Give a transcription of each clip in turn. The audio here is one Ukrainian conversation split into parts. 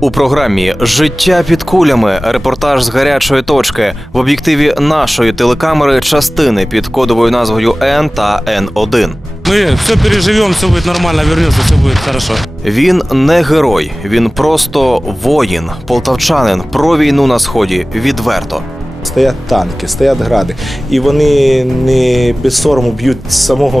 У програмі Життя під кулями репортаж з гарячої точки в об'єктиві нашої телекамери частини під кодовою назвою Н та Н1. Мы все переживем, все будет нормально, вернется, все будет хорошо. Він не герой, він просто воїн, полтавчанин про війну на сході відверто. Стоять танки, стоять гради, і вони не без сорому б'ють з самого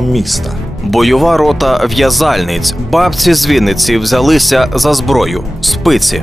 міста. Бойова рота в'язальниць. Бабці з Вінниці взялися за зброю спиці.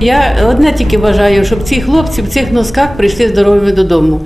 Я одне тільки бажаю, щоб ці хлопці в цих носках прийшли здоровими додому.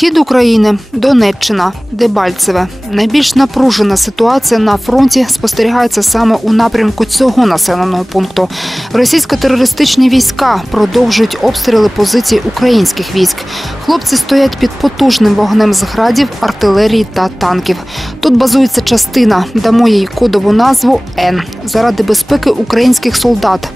Схід України, Донеччина, Дебальцеве. Найбільш напружена ситуація на фронті спостерігається саме у напрямку цього населеного пункту. Російсько-терористичні війська продовжують обстріли позицій українських військ. Хлопці стоять під потужним вогнем з градів, артилерії та танків. Тут базується частина, дамо їй кодову назву Н. Заради безпеки українських солдат.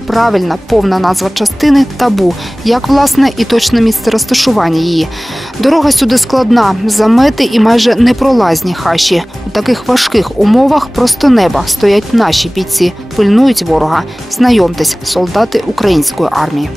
Правильна повна назва частини табу. Як власне і точне місце розташування її. Дорога сюди складна, замети і майже непролазні хащі. У таких важких умовах просто неба стоять наші бійці, пильнують ворога. Знайомтесь, солдати української армії.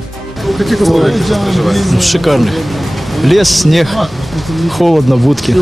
Шикарний. Лес, снег, холодно, будки.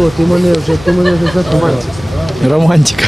Романтика.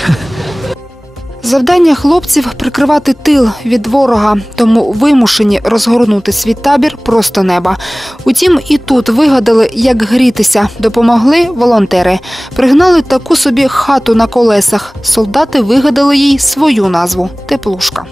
Завдання хлопців прикривати тил від ворога, тому вимушені розгорнути свій табір просто неба. Утім, і тут вигадали, як грітися. Допомогли волонтери. Пригнали таку собі хату на колесах. Солдати вигадали їй свою назву теплушка.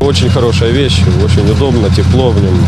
Очень хорошая вещь, очень удобно, тепло в нем,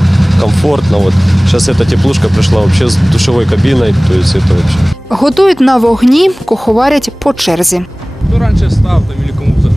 комфортно. Вот сейчас эта теплушка пришла вообще с душевой кабиной, то есть это вообще. Готують на вогні, куховарять по черзі. Хто раніше став там, і кому захотілося кушати.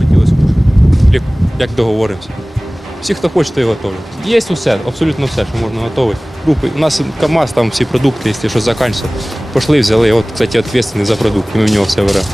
Як, договоримося. Всі, хто хоче, то і готовлять. Є усе, абсолютно все, що можна готувати. У нас КАМАЗ, там всі продукти, якщо що закінчиться. Пішли, взяли. От, кстати, відповідальний за продукти, ми в нього все беремо.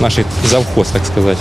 Наш завхоз, так сказати.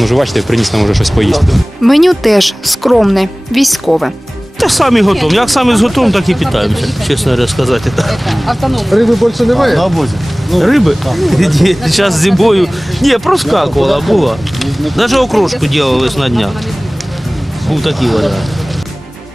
Ну, ж бачите, приніс нам вже щось поїсти. Меню теж скромне, військове. Та самі готуємо. Як самі зготуємо, так і питаємося, чесно говоря, сказати. Риби більше немає? На обозі. Риби? Ні, Зараз зимою. Ні, проскакувала, була. Навіть окрошку робили на днях. Був такий варіант.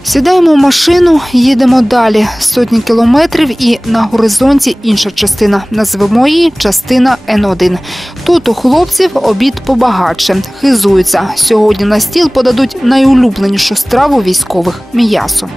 Сідаємо в машину, їдемо далі. Сотні кілометрів і на горизонті інша частина. Назвемо її частина Н1. Тут у хлопців обід побагатше. Хизуються. Сьогодні на стіл подадуть найулюбленішу страву військових м'ясо.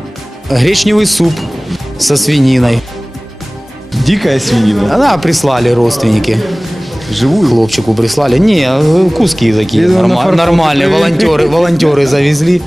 Гречневый суп со свининой. Дикая свинина. Она прислали родственники Живую. Хлопчику прислали. Не, куски такие. Видно, на норма- фарфоре нормальные. проверили. Волонтеры, волонтеры завезли.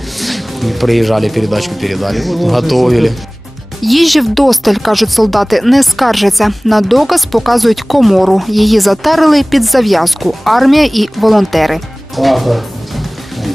Приезжали, передачку передали. Готовили. Їжі вдосталь, кажуть солдати, не скаржаться. На доказ показують комору. Її затарили під зав'язку. Армія і волонтери. Сахар,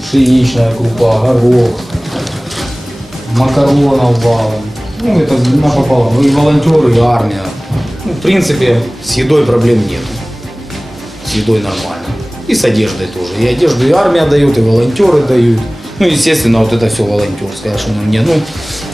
пшеничная крупа, горох, макаронов валом. Ну, это напополам. И волонтеры, и армия. Ну, в принципе, с едой проблем нет. С едой нормально. И с одеждой тоже. И одежду и армия дает, и волонтеры дают. Ну, естественно, вот это все волонтерское, что на мне. Ну,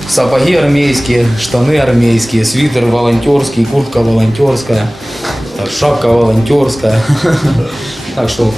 сапоги армейские, штаны армейские, свитер волонтерский, куртка волонтерская, так, шапка волонтерская. Так что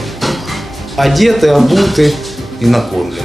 одеты, обуты и накормлены.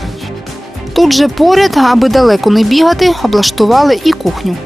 Тут же поряд, аби далеко не бігати, облаштували і кухню.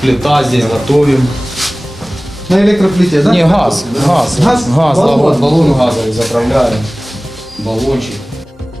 Плита здесь готовим. На електропліті, Не, газ, газ, газ, газ, баллон, баллон газовый заправляем, баллончик.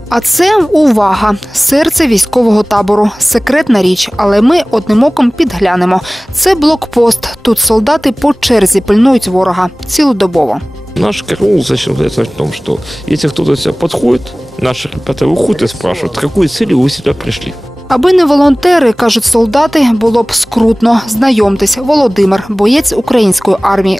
А це увага! Серце військового табору. Секретна річ, але ми одним оком підглянемо. Це блокпост. Тут солдати по черзі пильнують ворога цілодобово. Наш караул заключается в том, что если кто-то себя подходит, наши ребята выходят и спрашивают, с какой целью вы сюда пришли. Аби не волонтери, кажуть солдати, було б скрутно. Знайомтесь, Володимир, боєць української армії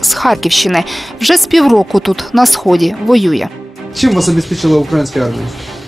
з Харківщини. Вже з півроку тут на сході воює. Чим вас обезпечила українська армія?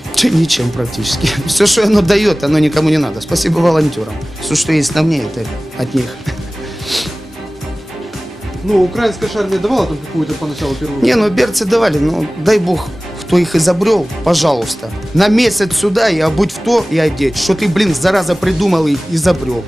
Вообще ничем практически. Все, что оно дает, оно никому не надо. Спасибо волонтерам. Все, что есть на мне, это от них. Ну, украинская же армия давала там какую-то поначалу первую? Не, ну берцы давали, ну дай бог, кто их изобрел, пожалуйста. На месяц сюда и обуть в то и одеть. Что ты, блин, зараза придумал и изобрел.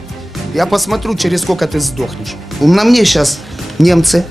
Я посмотрю, через сколько ты сдохнешь. На мне сейчас немцы,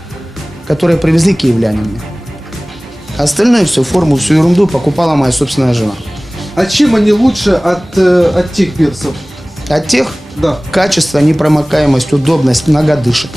которые привезли. А Остальное все, форму, всю ерунду покупала моя собственная жена. А чем они лучше от, э, от тех персов? От тех? Да. Качество, непромокаемость, удобность, много дышит.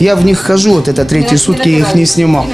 Я в них хожу, вот это третьи сутки я их не снимал.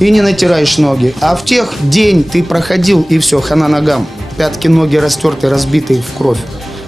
И не натираешь ноги. А в тех день ты проходил и все, хана ногам. Пятки, ноги растерты, разбитые в кровь.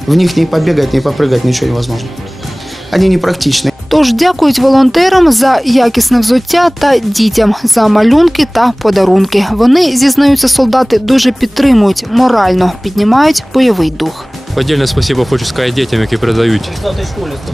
В них не побегать, не попрыгать, ничего невозможно. Они непрактичны. Тож дякують волонтерам за якісне взуття та дітям за малюнки та подарунки. Вони зізнаються, солдати дуже підтримують морально, піднімають бойовий дух. Отдельне спасибо хочу сказати дітям, які передають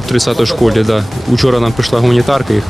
в 30-й школі. Да. Учора нам прийшла гуманітарка, їх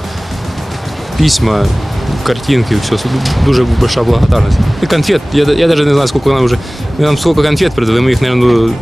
письма, картинки, все. Дуже большая благодарность. І конфет. Я, я даже не знаю, сколько нам вже. Нам сколько конфет передали, ми їх, наверное,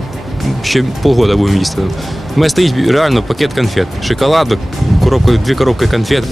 ще полгода будемо їсти. У мене стоїть реально пакет конфет. Шоколадок, коробка, дві коробки конфет.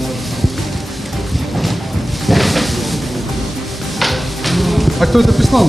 А кто это прислал?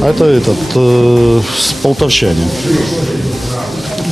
нам? А это этот, э, с полтовчане.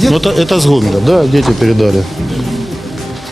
Ну, это, это с Гомеля, да, дети передали.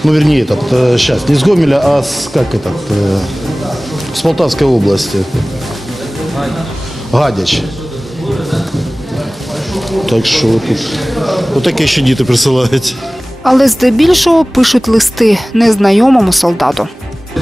Ну, вернее, этот, э, сейчас, не с Гомеля, а с, как этот, э, с Полтавской области. Гадяч. Так що тут, отаке ще діти присилають. Але здебільшого пишуть листи незнайомому солдату.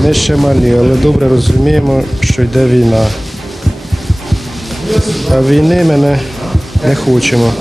Ми ще малі, але добре розуміємо, що йде війна. А війни ми не, не хочемо.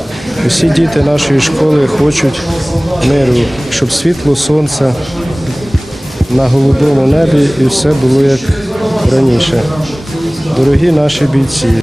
Усі діти нашої школи хочуть миру, щоб світло сонце на голубому небі і все було як раніше. Дорогі наші бійці.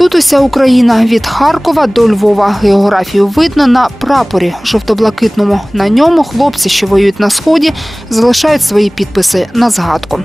Тут уся Україна від Харкова до Львова. Географію видно на прапорі жовто-блакитному. На ньому хлопці, що воюють на сході, залишають свої підписи на згадку.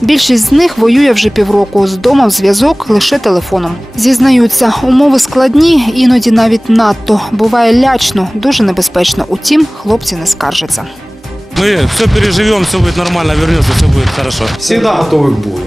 Більшість з них воює вже півроку. З домом зв'язок лише телефоном. Зізнаються, умови складні, іноді навіть надто. Буває лячно, дуже небезпечно. Утім, хлопці не скаржаться. Мы все переживем, все будет нормально, вернется, все будет хорошо. Всегда готовы к бою.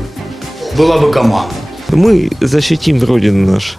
Была бы команда. Мы защитим Родину нашу.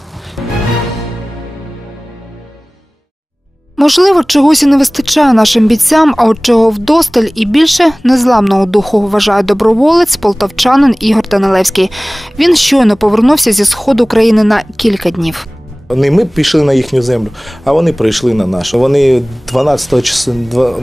Можливо, чогось і не вистачає нашим бійцям, а от чого вдосталь і більше незламного духу, вважає доброволець, полтавчанин Ігор Данилевський. Він щойно повернувся зі сходу країни на кілька днів. Не ми пішли на їхню землю, а вони прийшли на нашу. Вони 12 числа,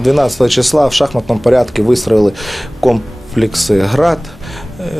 12 числа в шахматному порядку вистроїли комплекси град,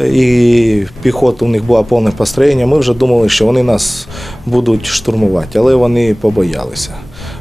е, і піхота у них була повне построєння. Ми вже думали, що вони нас будуть штурмувати, але вони побоялися.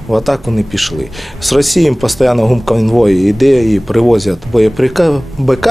В атаку не пішли. З Росії постійно гумконвої йде і привозять боєприка, БК,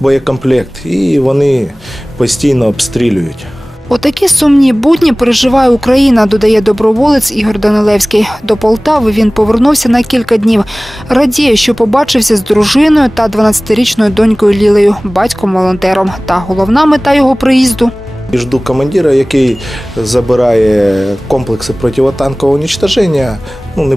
боєкомплект, і вони постійно обстрілюють. Отакі сумні будні переживає Україна, додає доброволець Ігор Данилевський. До Полтави він повернувся на кілька днів. Радіє, що побачився з дружиною та 12-річною донькою Лілею, батьком-волонтером. Та головна мета його приїзду І жду командира, який забирає комплекси противотанкового уничтоження. Ну, не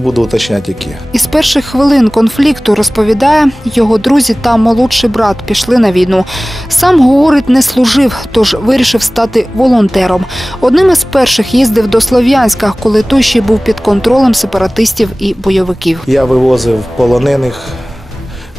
буду уточняти, які. Із перших хвилин конфлікту розповідає, його друзі та молодший брат пішли на війну. Сам говорить, не служив, тож вирішив стати волонтером. Одним із перших їздив до Слов'янська, коли той ще був під контролем сепаратистів і бойовиків. Я вивозив полонених,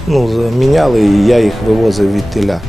ну, міняли, і я їх вивозив від тіля.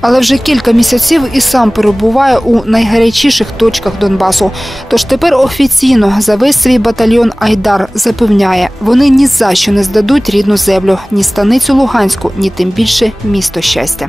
Але вже кілька місяців і сам перебуває у найгарячіших точках Донбасу. Тож тепер офіційно за весь свій батальйон Айдар запевняє, вони ні за що не здадуть рідну землю, ні станицю Луганську, ні тим більше місто щастя.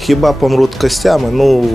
Хіба помруть костями, ну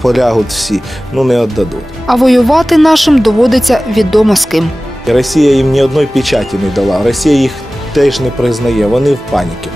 полягуть всі, ну не віддадуть. А воювати нашим доводиться відомо з ким. Росія їм ні одної печаті не дала. Росія їх теж не признає. Вони в паніки.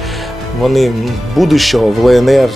Вони будущого в ЛНР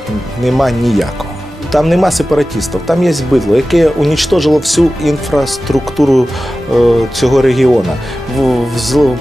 нема ніякого. Там нема сепаратистів, там є бидло, яке унічтожило всю інфраструктуру е, цього регіону.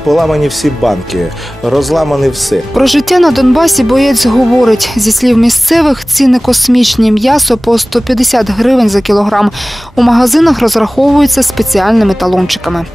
Поламані всі банки, розламане все. Про життя на Донбасі боєць говорить. Зі слів місцевих, ціни космічні м'ясо по 150 гривень за кілограм. У магазинах розраховуються спеціальними талончиками.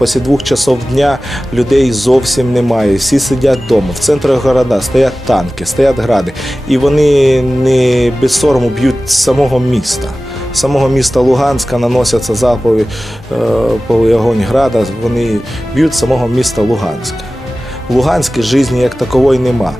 Після двох часов дня людей зовсім немає. Всі сидять вдома. В центрах города стоять танки, стоять гради. І вони не без сорому б'ють самого міста. Самого міста Луганська наносяться залпові е, огонь града. Вони б'ють самого міста Луганська. В Луганській житті як такової нема.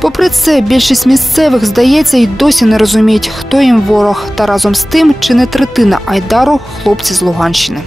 Попри це, більшість місцевих, здається, й досі не розуміють, хто їм ворог. Та разом з тим, чи не третина Айдару хлопці з Луганщини.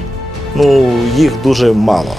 Ну, їх дуже мало.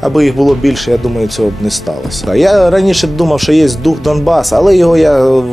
Аби їх було більше, я думаю, цього б не сталося. Я раніше думав, що є дух Донбасу, але його я в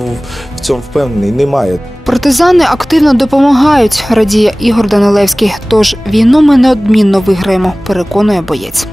в цьому впевнений немає. Партизани активно допомагають, радіє Ігор Данилевський. Тож війну ми неодмінно виграємо, переконує боєць.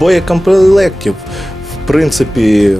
Боєкомплектів, в принципі,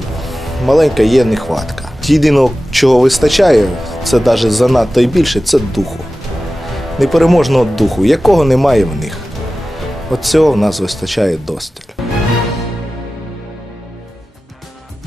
маленька є нехватка. Єдиного, чого вистачає, це навіть занадто і більше, це духу. Непереможного духу, якого немає в них. От цього в нас вистачає достатньо.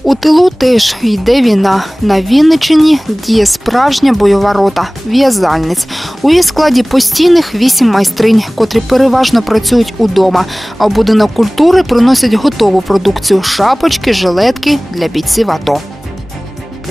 У тилу теж йде війна. На Вінничині діє справжня бойова рота в'язальниць. У її складі постійних вісім майстринь, котрі переважно працюють удома. А в будинок культури приносять готову продукцію шапочки, жилетки для бійців АТО.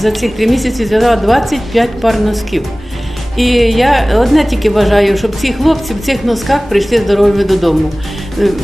За ці три місяці зв'язала 25 пар носків. І я одне тільки бажаю, щоб ці хлопці в цих носках прийшли здоровими додому.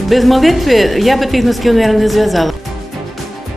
Без молитви я би тих носків, мабуть, не зв'язала.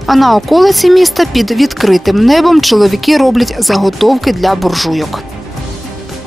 А на околиці міста під відкритим небом чоловіки роблять заготовки для буржуйок.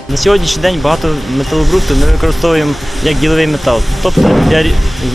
На сьогоднішній день багато металобрухту ми використовуємо як діловий метал, тобто для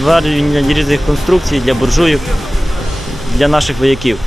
зварювання різних конструкцій, для буржуйок, для наших вояків.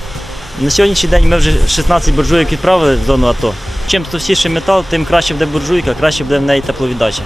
На сьогоднішній день ми вже 16 буржуйок відправили в зону АТО. Чим товстіший метал, тим краще буде буржуйка, краще буде в неї тепловіддача.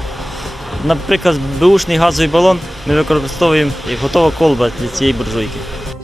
Наприклад, беушний газовий балон ми використовуємо і готова колба для цієї буржуйки.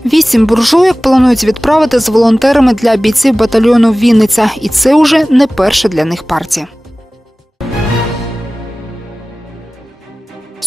Вісім буржуйок планують відправити з волонтерами для бійців батальйону Вінниця, і це уже не перша для них партія.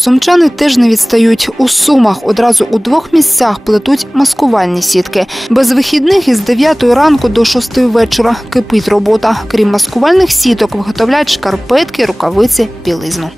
Сумчани теж не відстають. У Сумах одразу у двох місцях плетуть маскувальні сітки. Без вихідних із 9 ранку до 6 вечора кипить робота. Крім маскувальних сіток, виготовляють шкарпетки, рукавиці, білизну.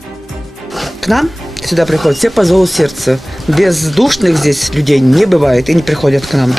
К нам сюда приходят все по зову сердца. Бездушных здесь людей не бывает и не приходят к нам.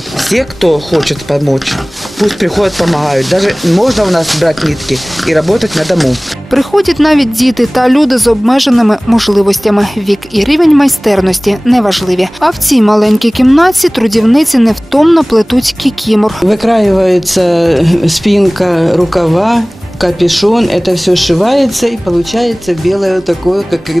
Все, кто хочет помочь, пусть приходят, помогают. Даже можно у нас брать нитки и работать на дому. Приходять навіть діти та люди з обмеженими можливостями. Вік і рівень майстерності неважливі. А в цій маленькій кімнаті трудівниці невтомно плетуть кікімор. Выкраивается спинка рукава, капюшон, это все сшивается и получается белое такое, как и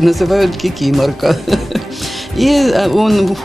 называют кикиморка. И а, он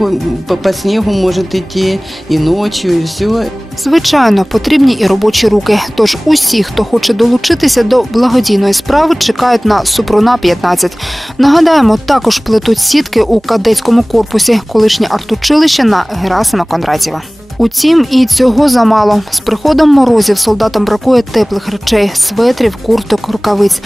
по, снегу может идти и ночью, и все. Звичайно, потрібні і робочі руки. Тож усі, хто хоче долучитися до благодійної справи, чекають на Супруна 15. Нагадаємо, також плетуть сітки у кадетському корпусі, колишнє артучилище на Герасима Кондратєва. Утім, і цього замало. З приходом морозів солдатам бракує теплих речей, светрів, курток, рукавиць.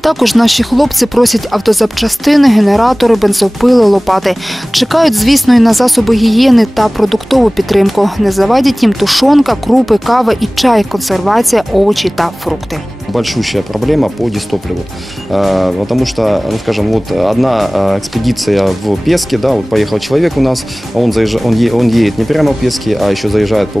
Також наші хлопці просять автозапчастини, генератори, бензопили, лопати. Чекають, звісно, і на засоби гігієни та продуктову підтримку. Не завадять їм тушонка, крупи, кава і чай, консервація, овочі та фрукти. Большущая проблема по дистопливу. Э, Потому что, ну скажем, вот одна э, экспедиция в Песке, да, вот поехал человек у нас, он, заезжа- он, е- он едет не прямо в Песке, а еще заезжает по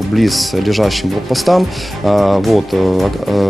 близ лежащим блокпостам. Э, Вот,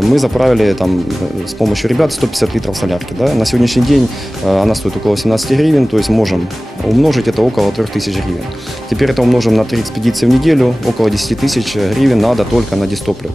мы заправили там с помощью ребят 150 литров солярки. Да. На сегодняшний день она стоит около 17 гривен, то есть можем умножить это около 3000 гривен. Теперь это умножим на 3 экспедиции в неделю, около 10 тысяч гривен надо только на дистопливо.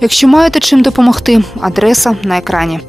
Якщо маєте чим допомогти, адреса на екрані.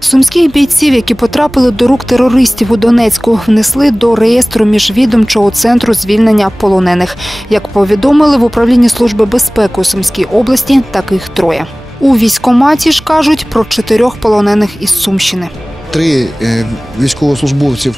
Сумських бійців, які потрапили до рук терористів у Донецьку, внесли до реєстру міжвідомчого центру звільнення полонених. Як повідомили в управлінні служби безпеки у Сумській області, таких троє. У військкоматі ж кажуть про чотирьох полонених із Сумщини. Три е, військовослужбовців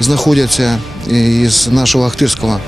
знаходяться е, із нашого Ахтирського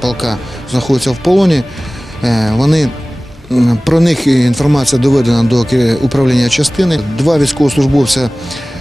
полка знаходяться в полоні. Е, Вони про них інформація доведена до управління частини. Два військовослужбовця.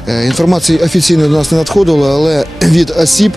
е, Інформації офіційно до нас не надходило, але від осіб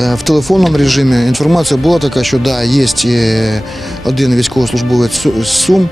е, в телефонному режимі інформація була така, що да, є е, один військовослужбовець з Сум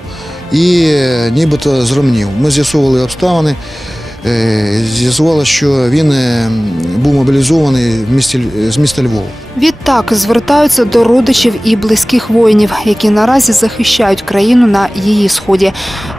і е, нібито з Ромнів. Ми з'ясовували обставини. Е, що він е, був мобілізований в місті, з міста Львова. Відтак звертаються до родичів і близьких воїнів, які наразі захищають країну на її сході.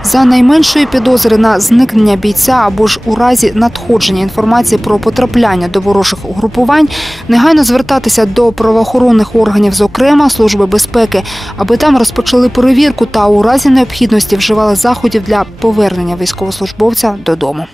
За найменшої підозри на зникнення бійця або ж у разі надходження інформації про потрапляння до ворожих угрупувань, негайно звертатися до правоохоронних органів, зокрема Служби безпеки, аби там розпочали перевірку та у разі необхідності вживали заходів для повернення військовослужбовця додому.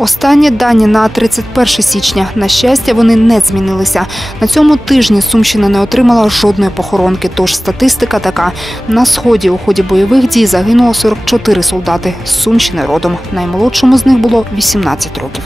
Останні дані на 31 січня. На щастя, вони не змінилися. На цьому тижні Сумщина не отримала жодної похоронки. Тож статистика така: на сході у ході бойових дій загинуло 44 солдати з Сумщини родом. Наймолодшому з них було 18 років.